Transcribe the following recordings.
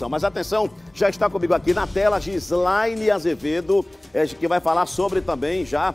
operação. Mas atenção, já está comigo aqui na tela Gislaine Azevedo, é, que vai falar sobre também já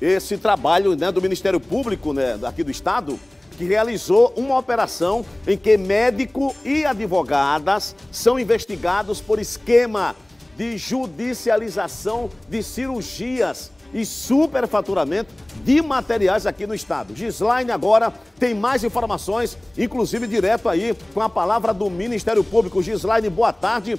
esse trabalho né, do Ministério Público né, aqui do Estado, que realizou uma operação em que médico e advogadas são investigados por esquema de judicialização de cirurgias e superfaturamento de materiais aqui no estado. Gislaine agora tem mais informações, inclusive direto aí com a palavra do Ministério Público. Gislaine, boa tarde.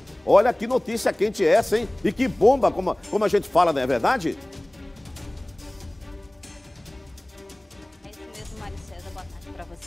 Olha que notícia quente é essa, hein? E que bomba, como, como a gente fala, não é verdade?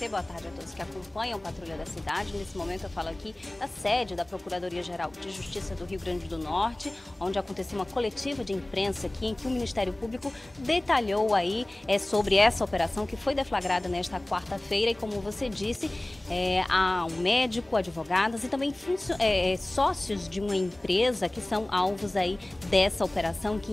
Boa tarde a todos que acompanham Patrulha da Cidade. Nesse momento eu falo aqui da sede da Procuradoria-Geral de Justiça do Rio Grande do Norte, onde aconteceu uma coletiva de imprensa aqui em que o Ministério Público detalhou aí é, sobre essa operação que foi deflagrada nesta quarta-feira. E como você disse, é, há um médico, advogadas e também é, sócios de uma empresa que são alvos aí dessa operação que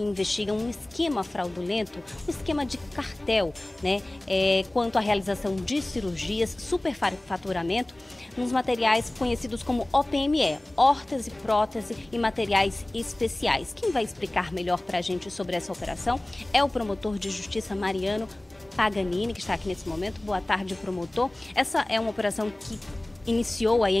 investigam um esquema fraudulento, um esquema de cartel, né, é, quanto à realização de cirurgia cirurgias, superfaturamento nos materiais conhecidos como OPME, órtese, prótese e materiais especiais. Quem vai explicar melhor para a gente sobre essa operação é o promotor de justiça Mariano Paganini, que está aqui nesse momento. Boa tarde, promotor. Essa é uma operação que iniciou aí a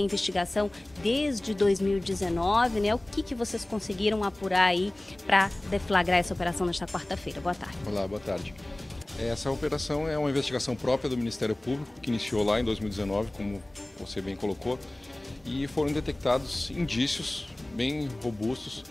investigação desde 2019, né? O que, que vocês conseguiram apurar aí para deflagrar essa operação nesta quarta-feira? Boa tarde. Olá, boa tarde. Essa operação é uma investigação própria do Ministério Público, que iniciou lá em 2019, como você bem colocou, e foram detectados indícios bem robustos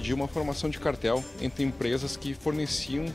de uma formação de cartel entre empresas que forneciam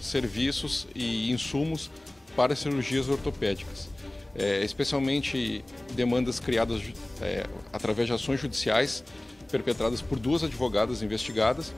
serviços e insumos para cirurgias ortopédicas, é, especialmente demandas criadas é, através de ações judiciais perpetradas por duas advogadas investigadas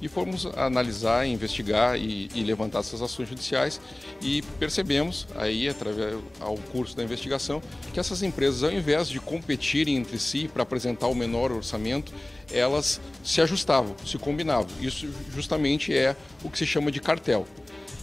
e fomos analisar, investigar e, e, levantar essas ações judiciais e percebemos aí através ao curso da investigação que essas empresas ao invés de competirem entre si para apresentar o menor orçamento elas se ajustavam, se combinavam. Isso justamente é o que se chama de cartel.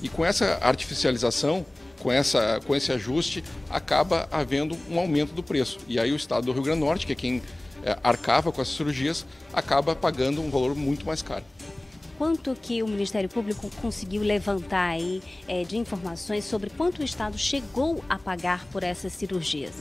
E com essa artificialização com, essa, com esse ajuste, acaba havendo um aumento do preço. E aí o Estado do Rio Grande do Norte, que é quem é, arcava com essas cirurgias, acaba pagando um valor muito mais caro quanto que o Ministério Público conseguiu levantar aí é, de informações sobre quanto o Estado chegou a pagar por essas cirurgias?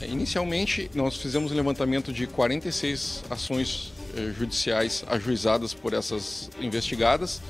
É, inicialmente, nós fizemos um levantamento de 46 ações eh, judiciais ajuizadas por essas investigadas.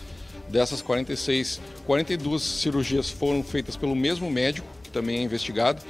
Dessas 46, 42 cirurgias foram feitas pelo mesmo médico, que também é investigado,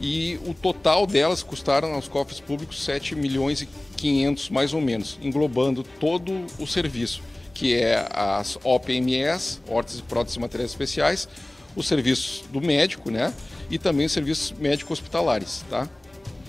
e o total delas custaram aos cofres públicos 7 milhões e 500 mais ou menos, englobando todo o serviço que é as OPMS, órteses, próteses e materiais especiais, os serviços do médico, né? E também os serviços médico-hospitalares, tá?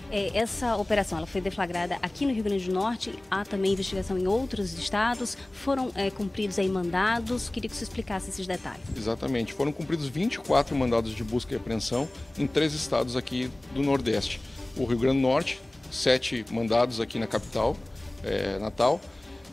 É, essa operação ela foi deflagrada aqui no Rio Grande do Norte, há também investigação em outros estados, foram é, cumpridos aí mandados, queria que você explicasse esses detalhes. Exatamente, foram cumpridos 24 mandados de busca e apreensão em três estados aqui do Nordeste. O Rio Grande do Norte, sete mandados aqui na capital, é, Natal,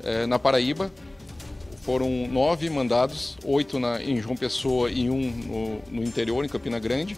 é, na Paraíba, foram nove mandados, oito na, em João Pessoa e um no, no interior, em Campina Grande,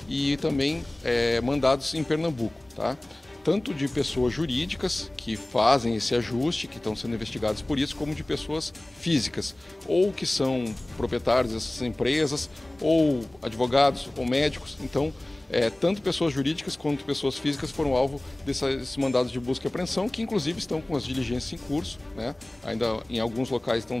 e também é, mandados em Pernambuco, tá? tanto de pessoas jurídicas que fazem esse ajuste, que estão sendo investigados por isso, como de pessoas físicas, ou que são proprietários dessas empresas, ou advogados, ou médicos. Então, é, tanto pessoas jurídicas quanto pessoas físicas foram alvo desses mandados de busca e apreensão, que inclusive estão com as diligências em curso, né? ainda em alguns locais estão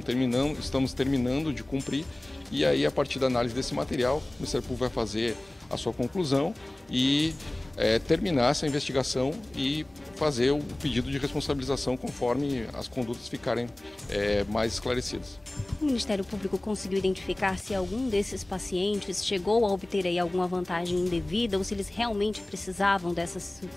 terminando, estamos terminando de cumprir, e aí a partir da análise desse material, o Ministério Público vai fazer a sua conclusão e é, terminar essa investigação e fazer o pedido de responsabilização conforme as condutas ficarem é, mais esclarecidas. O Ministério Público conseguiu identificar se algum desses pacientes chegou a obter aí alguma vantagem indevida ou se eles realmente precisavam dessas,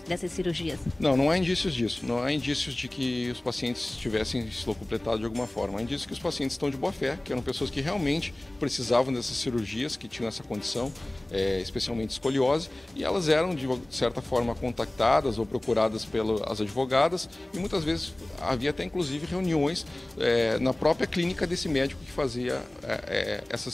dessas cirurgias? Não, não há indícios disso. Não há indícios de que os pacientes tivessem se locupletado de alguma forma. Há indícios que os pacientes estão de boa fé, que eram pessoas que realmente precisavam dessas cirurgias, que tinham essa condição, é, especialmente escoliose, e elas eram de certa forma contactadas ou procuradas pelas advogadas e muitas vezes havia até inclusive reuniões é, na própria clínica desse médico que fazia é, essas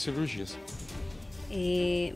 cirurgias. É,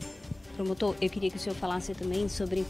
promotor, eu queria que o senhor falasse também sobre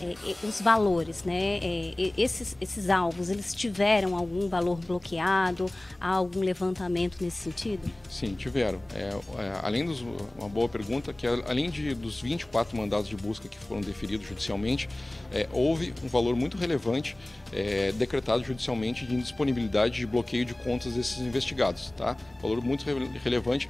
é, os valores, né? É, esses, esses alvos, eles tiveram algum valor bloqueado? Há algum levantamento nesse sentido? Sim, tiveram. É, é, além dos, uma boa pergunta, que além de, dos 24 mandados de busca que foram deferidos judicialmente, é, houve um valor muito relevante é, decretado judicialmente de indisponibilidade de bloqueio de contas desses investigados, tá? Valor muito re relevante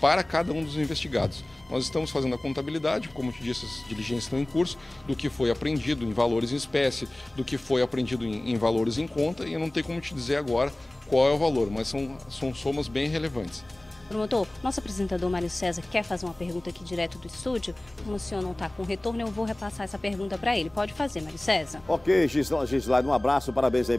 para cada um dos investigados. Nós estamos fazendo a contabilidade, como te disse, as diligências estão em curso, do que foi apreendido em valores em espécie, do que foi apreendido em, em valores em conta, e eu não tenho como te dizer agora qual é o valor, mas são, são somas bem relevantes. Promotor, nosso apresentador Mário César quer fazer uma pergunta aqui direto do estúdio. Como o senhor não está com retorno, eu vou repassar essa pergunta para ele. Pode fazer, Mário César. Ok, Gislaine, um abraço, parabéns aí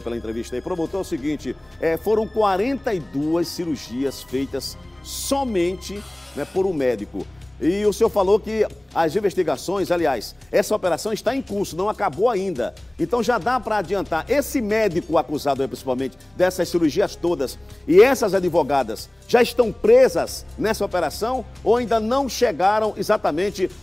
pela entrevista aí. Promotor, é o seguinte, é, foram 42 cirurgias feitas somente né, por um médico. E o senhor falou que as investigações, aliás, essa operação está em curso, não acabou ainda. Então já dá para adiantar, esse médico acusado, principalmente, dessas cirurgias todas, e essas advogadas, já estão presas nessa operação ou ainda não chegaram exatamente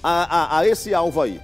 a, a, a esse alvo aí?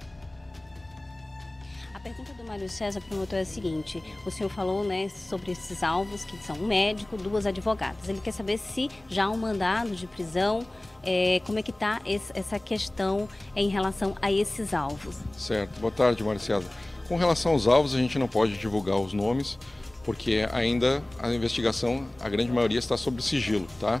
Mário César, promotor, é o seguinte: o senhor falou né, sobre esses alvos, que são um médico, duas advogadas. Ele quer saber se já há um mandado de prisão, é, como é que está essa questão em relação a esses alvos. Certo. Boa tarde, Mário César. Com relação aos alvos, a gente não pode divulgar os nomes, porque ainda a investigação, a grande maioria, está sob sigilo, tá?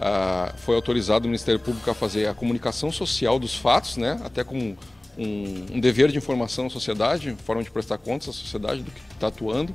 Ah, foi autorizado o Ministério Público a fazer a comunicação social dos fatos, né? Até com um, um, dever de informação à sociedade, forma de prestar contas à sociedade do que está atuando,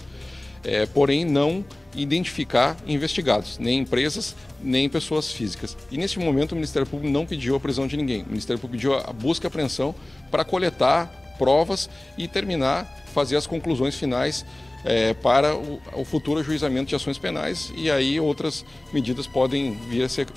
é, porém não identificar investigados, nem empresas, nem pessoas físicas. E nesse momento o Ministério Público não pediu a prisão de ninguém. O Ministério Público pediu a busca e apreensão para coletar provas e terminar, fazer as conclusões finais é, para o, o, futuro ajuizamento de ações penais e aí outras medidas podem vir a, ser,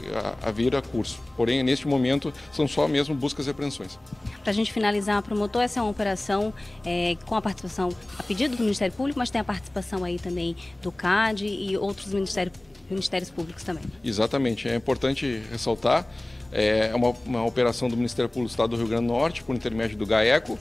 a, a vir a curso. Porém, neste momento, são só mesmo buscas e apreensões. Para a gente finalizar, promotor, essa é uma operação é, com a participação, a pedido do Ministério Público, mas tem a participação aí também do CAD e outros ministérios, ministérios públicos também. Exatamente, é importante ressaltar, é uma, uma operação do Ministério Público do Estado do Rio Grande do Norte, por intermédio do GAECO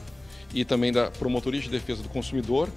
e também da Promotoria de Defesa do Consumidor,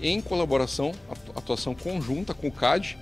em colaboração, atuação conjunta com o CAD,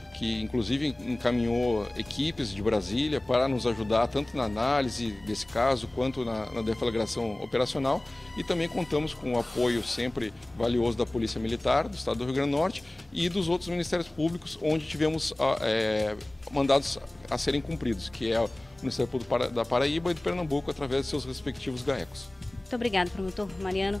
que inclusive encaminhou equipes de Brasília para nos ajudar tanto na análise desse caso quanto na, na deflagração operacional e também contamos com o apoio sempre valioso da Polícia Militar do Estado do Rio Grande do Norte e dos outros ministérios públicos onde tivemos é, mandados a serem cumpridos, que é o Ministério Público da Paraíba e do Pernambuco através de seus respectivos GAECOS. Muito obrigado, promotor Mariano.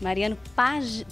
Mariano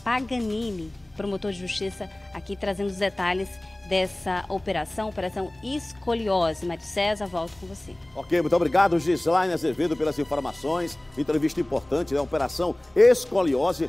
Paganini, promotor de justiça, aqui trazendo os detalhes dessa operação, operação escoliose. Mário César, volto com você. Ok, muito obrigado, Gislaine Azevedo, pelas informações. Entrevista importante, né? Operação escoliose.